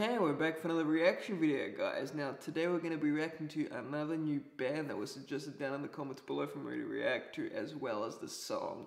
Okay, we're back for another reaction video, guys. Now, today we're going to be reacting to another new band that was suggested down in the comments below for me to react to, as well as the song.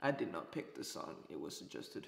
I did not pick the song, it was suggested.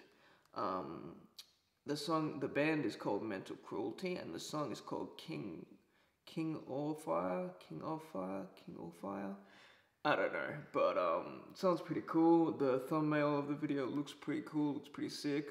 Um, the song, the band is called Mental Cruelty, and the song is called King, King of Fire, King of Fire, King of Fire. I don't know, but um, sounds pretty cool. The thumbnail of the video looks pretty cool, looks pretty sick.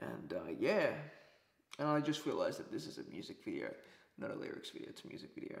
And uh, yeah, and I just realized that this is a music video, not a lyrics video, it's a music video.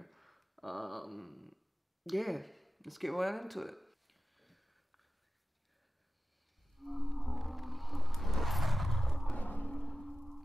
Um, yeah, let's get right into it.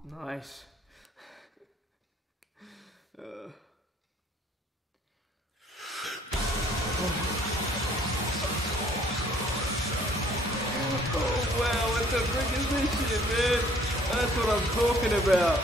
Nice. uh. Oh wow, what the frick is this shit, man? That's what I'm talking about.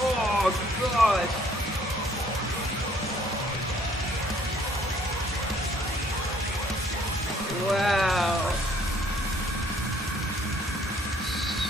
Oh gosh. Wow.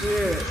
Shit.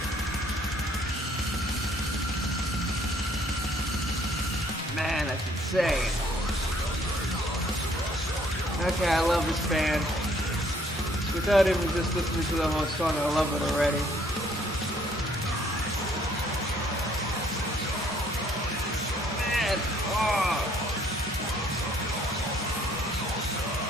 Man, that's insane. Okay, I love this band. Without even just listening to the whole song, I love it already.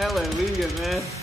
Hallelujah, man.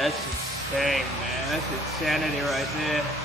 That's insane, man. That's insanity right there.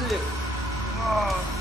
It. Oh.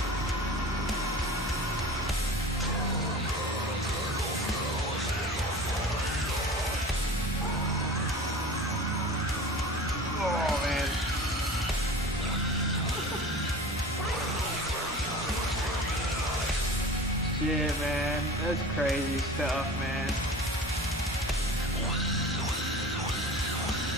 Man. Shit, man. That's crazy stuff, man.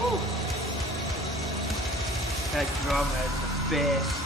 Woo. That drummer is the best.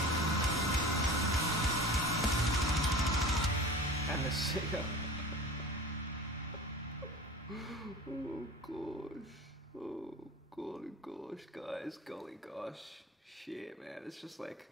And the singer. oh gosh. Oh golly gosh, guys. Golly gosh. Shit, man. It's just like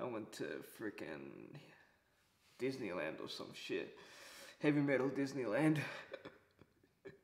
I went to freaking Disneyland or some shit. Heavy metal Disneyland.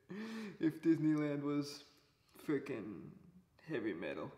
if Disneyland was freaking heavy metal.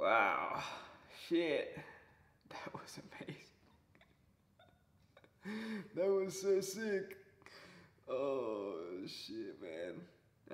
Wow. Shit. That was amazing. that was so sick. Oh shit, man.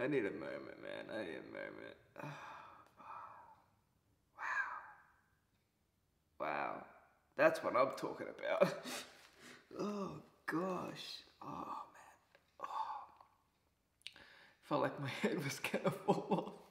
I need a moment, man. I need a moment. wow. Wow. That's what I'm talking about. oh gosh. Oh man. Oh. Felt like my head was gonna fall off.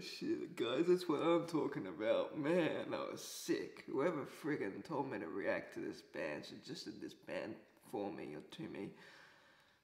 Shit, guys, that's what I'm talking about. Man, I was sick. Whoever friggin' told me to react to this band suggested this band for me or to me.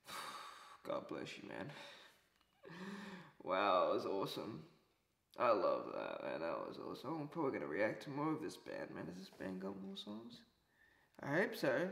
God bless you, man. Wow, it was awesome. I love that, man. That was awesome. I'm probably gonna react to more of this band, man. Has this band got more songs? I hope so.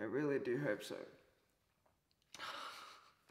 I really do hope so.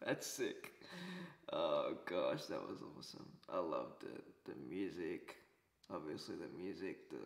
That's sick. Oh gosh, that was awesome. I loved it. The music, obviously the music, the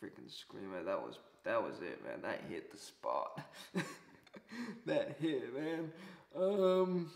freaking screamer. That was that was it, man. That hit the spot. that hit, man. Um,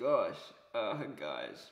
gosh, uh, guys.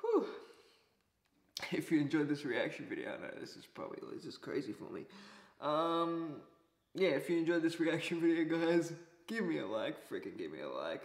Whew. If you enjoyed this reaction video, I know this is probably this is crazy for me. Um, yeah, if you enjoyed this reaction video, guys, give me a like. Freaking give me a like.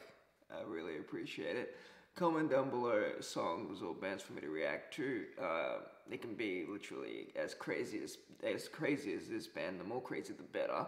I really appreciate it. Comment down below songs or bands for me to react to. Uh, they can be literally as crazy as as crazy as this band. The more crazy, the better.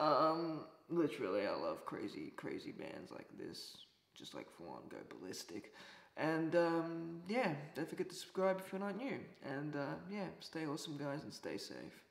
Um, literally, I love crazy, crazy bands like this. Just like for one, go ballistic. And um, yeah, don't forget to subscribe if you're not new. And uh, yeah, stay awesome, guys, and stay safe.